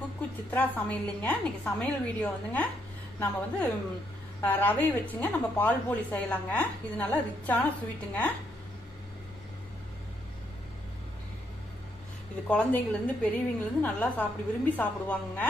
குக்கு சித்ரா சமையலிங்க இன்னைக்கு சமையல் வீடியோ வந்துங்க. நம்ம வந்து ரவை வச்சுங்க. நம்ம பால் போலி செய்யலாங்க. இது நல்லா ரிச்சான ஸ்வீட்டுங்க. இது குழந்தைங்கலேருந்து இருந்து இருந்து நல்லா சாப்பிடு விரும்பி சாப்பிடுவாங்கங்க.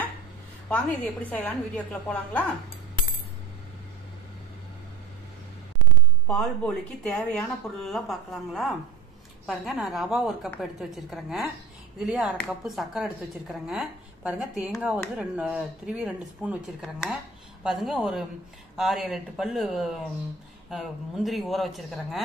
வாங்க இது எப்படி செய்யலாம்னு வீடியோக்குள்ள போலாங்களா? பால் போலிக்கு தேவையான பொருள் எல்லாம் பார்க்கலாங்களா? பாருங்க நான் ரவா ஒரு கப் எடுத்து வச்சிருக்கிறேங்க. இதுலேயே அரை கப்பு சர்க்கரை எடுத்து வச்சுருக்குறேங்க. பாருங்க தேங்காய் வந்து ரெண்டு திருவி ரெண்டு ஸ்பூன் வச்சுருக்குறேங்க. பாருங்க ஒரு ஆறு ஏழு எட்டு பல்லு முந்திரி ஊற வச்சுருக்குறேங்க.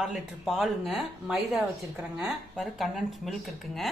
அரை லிட்டர் பாலுங்க மைதா வச்சுருக்குறேங்க. பாரு கண்டன்ஸ் மில்க் இருக்குங்க.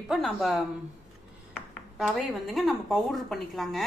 இப்போ நம்ம ரவையை வந்துங்க நம்ம பவுடர் பண்ணிக்கலாங்க.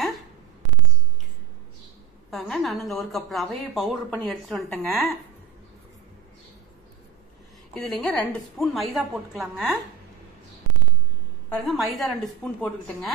பாருங்க நான் இந்த ஒரு கப் ரவையை பவுடர் பண்ணி எடுத்துகிட்டு வந்துட்டேங்க. இதுலேங்க ரெண்டு ஸ்பூன் மைதா போட்டுக்கலாங்க. பாருங்க மைதா ரெண்டு ஸ்பூன் போட்டுக்கிட்டுங்க.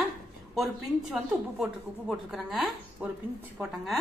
ஒரு பிஞ்ச் வந்து உப்பு போட்டுருக்கு உப்பு போட்டிருக்கிறேங்க. ஒரு பிஞ்ச் போட்டேங்க.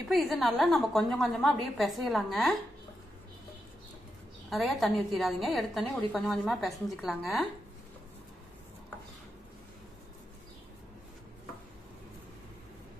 இப்போ இது நல்லா நம்ம கொஞ்சம் கொஞ்சமாக அப்படியே பிசையலாங்க. நிறைய தண்ணி ஊற்றிடாதீங்க எடுத்தோடனே இப்படி கொஞ்சம் கொஞ்சமாக பிசைஞ்சிக்கலாங்க.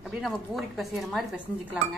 அப்படியே நம்ம பூரிக்கு பிசைகிற மாதிரி பிசைஞ்சிக்கலாங்க.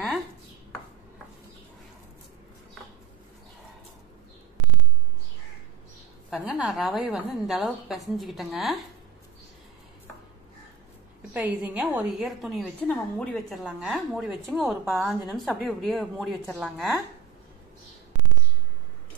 பாருங்க நான் ரவை வந்து இந்த அளவுக்கு பிசைஞ்சுக்கிட்டேங்க. இப்போ இதுங்க ஒரு ஈர துணி வச்சு நம்ம மூடி வச்சிடலாங்க மூடி வச்சுங்க ஒரு பதினஞ்சு நிமிஷம் அப்படியே இப்படியே மூடி வச்சிடலாங்க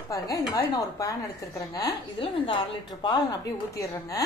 பாருங்க இந்த மாதிரி நான் ஒரு பேன் அடிச்சிருக்கிறேங்க. இதில் இந்த அரை லிட்டர் பால் நான் அப்படியே ஊற்றிடுறேங்க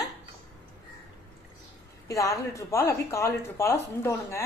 இது அரை லிட்டர் பால் அப்படியே கால் லிட்டர் பாலாக சுண்டோணுங்க.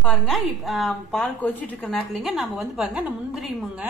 பாருங்க இப்- பால் கொதிச்சுட்டு இருக்கிற நேரத்துலங்க நம்ம வந்து பாருங்க இந்த முந்திரிமுங்க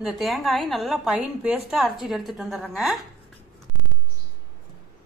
இந்த தேங்காயை நல்லா பைன் பேஸ்டா அரைச்சிட்டு எடுத்துட்டு வந்துடுறேங்க.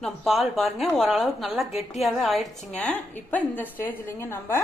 நம்ம பால் பாருங்க ஓரளவுக்கு நல்லா கெட்டியாவே ஆயிடுச்சுங்க. இப்போ இந்த ஸ்டேஜ்லங்க நம்ம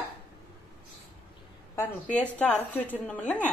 பாருங்க பேஸ்டா அரைச்சி வச்சிருந்தோம் இல்லைங்க?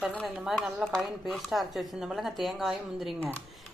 பாருங்க இந்த மாதிரி நல்லா பைன் பேஸ்டா அரைச்சி வச்சிருந்தோம் இல்லைங்க தேங்காயும் முந்திரிங்க.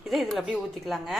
இதை இதில் அப்படியே ஊற்றிக்கலாங்க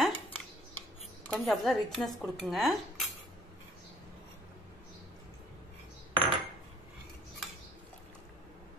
கொஞ்சம் அப்படிதான் ரிச்னஸ் கொடுக்குங்க.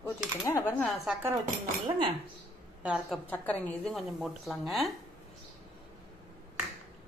ஊற்றிட்டுங்க நான் பாருங்க சர்க்கரை வச்சுருந்தோம் இல்லைங்க. அரை கப் சர்க்கரைங்க இதுவும் கொஞ்சம் போட்டுக்கலாங்க.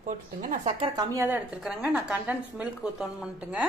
போட்டுட்டுங்க. நான் சர்க்கரை கம்மியாக தான் எடுத்துருக்குறேங்க. நான் கண்டன்ஸ் மில்க் ஊற்றணுன்ட்டுங்க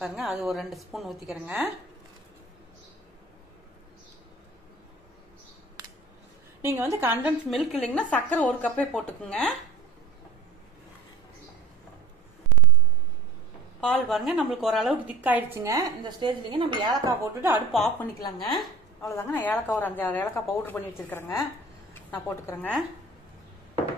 பாருங்க அது ஒரு ரெண்டு ஸ்பூன் ஊற்றிக்கிறேங்க நீங்கள் வந்து கண்டன்ஸ் மில்க் இல்லைங்கன்னா சர்க்கரை ஒரு கப்பே போட்டுக்குங்க. பால் பாருங்க நம்மளுக்கு ஓரளவுக்கு திக் ஆயிடுச்சுங்க. இந்த ஸ்டேஜ்லங்க நம்ம ஏலக்காய் போட்டுட்டு அடுப்பு ஆஃப் பண்ணிக்கலாங்க. அவ்வளோதாங்க நான் ஏலக்காய் ஒரு அஞ்சாறு ஏலக்காய் பவுடர் பண்ணி வச்சுருக்கிறேங்க. நான் போட்டுக்கிறேங்க.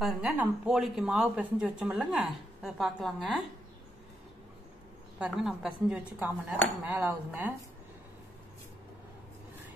பாருங்க நம்ம போலிக்கு மாவு பிசைஞ்சு வச்சோம் இல்லைங்க. அதை பார்க்கலாங்க. பாருங்க நம்ம பிசைஞ்சு வச்சு காமன் நேரம் நேரத்துக்கு மேலே ஆகுதுங்க.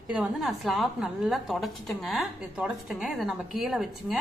இதை வந்து நான் ஸ்லாப் நல்லா தொடச்சிட்டேங்க. இதை தொடச்சிட்டேங்க. இதை நம்ம கீழே வச்சுங்க.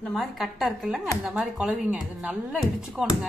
இந்த மாதிரி கட்டை இருக்குல்லங்க இந்த மாதிரி குழவிங்க. இது நல்லா இடிச்சுக்கோணுங்க.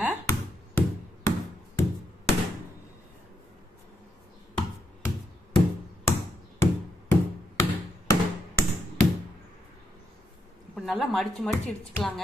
இப்படி நல்லா மடிச்சு மடிச்சு இடிச்சுக்கலாங்க.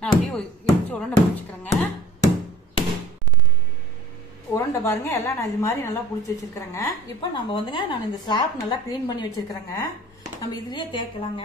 நான் அப்படியே இடிச்சு உடனே பிடிச்சிக்கிறேங்க. உருண்டை பாருங்க. எல்லாம் நான் இது மாதிரி நல்லா பிடிச்சி வச்சிருக்கிறேங்க. இப்போ நம்ம வந்துங்க நான் இந்த ஸ்லாப் நல்லா க்ளீன் பண்ணி வச்சிருக்கிறேங்க. நம்ம இதுலயே தேய்க்கலாங்க.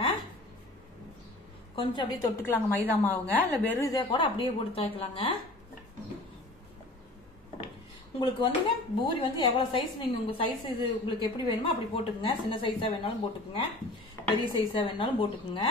கொஞ்சம் அப்படியே தொட்டுக்கலாங்க மைதா மாவுங்க. இல்லை வெறும் இதே கூட அப்படியே போட்டு தேய்க்கலாங்க. உங்களுக்கு வந்துங்க பூரி வந்து எவ்வளோ சைஸ் நீங்கள் உங்கள் சைஸ் இது உங்களுக்கு எப்படி வேணுமோ அப்படி போட்டுக்குங்க. சின்ன சைஸாக வேணாலும் போட்டுக்குங்க. பெரிய சைஸாக வேணாலும் போட்டுக்குங்க.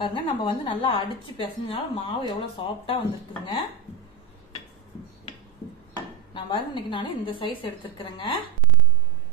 பாருங்க நம்ம வந்து நல்லா அடிச்சு பிசைஞ்சனால மாவு எவ்வளவு சாஃப்டா வந்திருக்குங்க. நான் பாருங்க இன்னைக்கு நான் இந்த சைஸ் எடுத்திருக்கிறேங்க.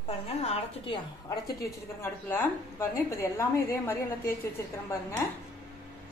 பாருங்க நான் அடைச்சிட்டு அடைச்சிட்டு வச்சிருக்கிறேங்க அடுப்புல. பாருங்க இப்போ இது எல்லாமே இதே மாதிரி எல்லாம் தேய்ச்சி வச்சிருக்கிறேன் பாருங்க.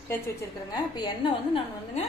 தேய்ச்சி வச்சிருக்கிறேங்க. இப்போ எண்ணெய் வந்து நான் வந்துங்க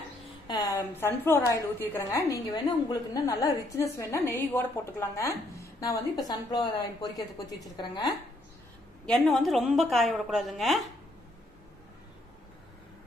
சன்ஃப்ளவர் ஆயில் ஊற்றிருக்கிறேங்க நீங்கள் வேணும் உங்களுக்கு இன்னும் நல்லா ரிச்னஸ் வேணா நெய் கூட போட்டுக்கலாங்க. நான் வந்து இப்போ சன்ஃப்ளவர் ஆயில் பொரிக்கிறதுக்கு ஊற்றி வச்சிருக்கிறேங்க. எண்ணெய் வந்து ரொம்ப காய விடக்கூடாதுங்க.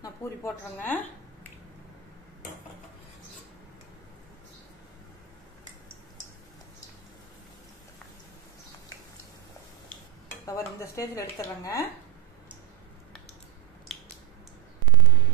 நான் பூரி போட்டுருங்க. கவர் இந்த ஸ்டேஜில் எடுத்துடுறேங்க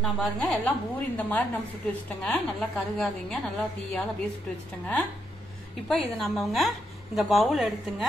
நான் பாருங்க எல்லாம் பூரி இந்த மாதிரி நம்ம சுட்டு வச்சுட்டோங்க. நல்லா கருகாதீங்க நல்லா தீயால் அப்படியே சுட்டு வச்சுட்டோங்க. இப்போ இதை நம்மங்க இந்த பவுல் எடுத்துங்க.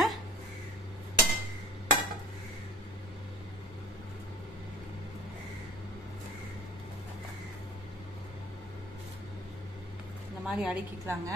மாதிரி அடுக்கிக்கலாங்க.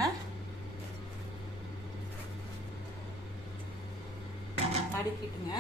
அடுக்கிட்டுங்க.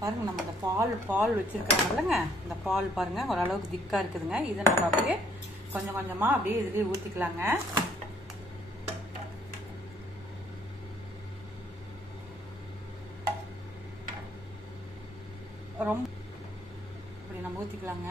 பாருங்க நம்ம இந்த பால் பால் வச்சிருக்கிறோம்லங்க. இந்த பால் பாருங்க ஓரளவுக்கு திக்கா இருக்குதுங்க. இதை நம்ம அப்படியே கொஞ்சம் கொஞ்சமா அப்படியே இதுலேயே ஊற்றிக்கலாங்க ரொம்ப இப்படி நம்ம ஊற்றிக்கலாங்க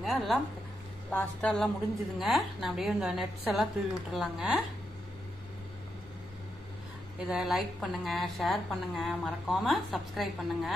பாருங்க. எல்லாம் லாஸ்ட்டாக எல்லாம் முடிஞ்சுதுங்க. நான் அப்படியே இந்த நெட்ஸ் எல்லாம் தூவி விட்டுறலாங்க. இதை லைக் பண்ணுங்க ஷேர் பண்ணுங்க மறக்காம சப்ஸ்கிரைப் பண்ணுங்க.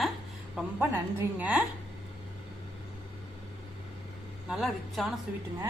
ரொம்ப நன்றிங்க. நல்லா ரிச்சான ஸ்வீட்டுங்க